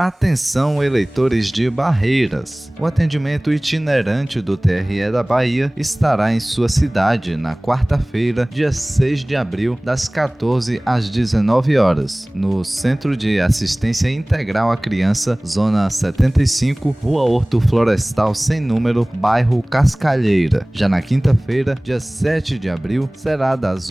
Atenção, eleitores de Barreiras! O atendimento itinerante do TRE da Bahia estará em sua cidade na quarta-feira, dia 6 de abril, das 14 às 19 horas, no Centro de Assistência Integral à Criança, Zona 75, Rua Horto Florestal sem número, bairro Cascalheira. Já na quinta-feira, dia 7 de abril, será das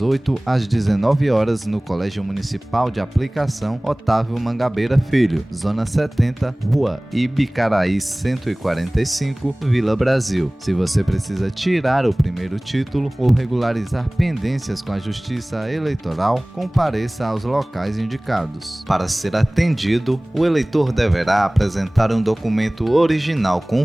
8 às 19 horas no Colégio Municipal de Aplicação Otávio Mangabeira Filho, Zona 70, Rua Ibicaraí 145, Vila Brasil. Se você precisa tirar o primeiro título ou regularizar pendências com a Justiça Eleitoral, compareça aos locais indicados. Para ser atendido, o eleitor deverá apresentar um documento original com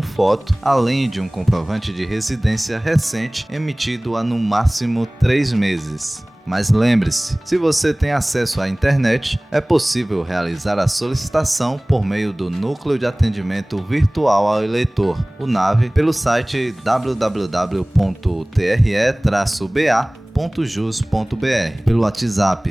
foto, além de um comprovante de residência recente emitido há no máximo três meses. Mas lembre-se, se você tem acesso à internet, é possível realizar a solicitação por meio do Núcleo de Atendimento Virtual ao Eleitor, o NAVE, pelo site www.tre-ba.jus.br, pelo WhatsApp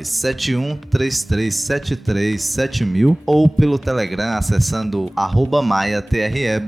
7133737000 ou pelo Telegram acessando arroba maia TRE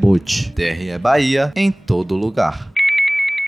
TRE Bahia em todo lugar.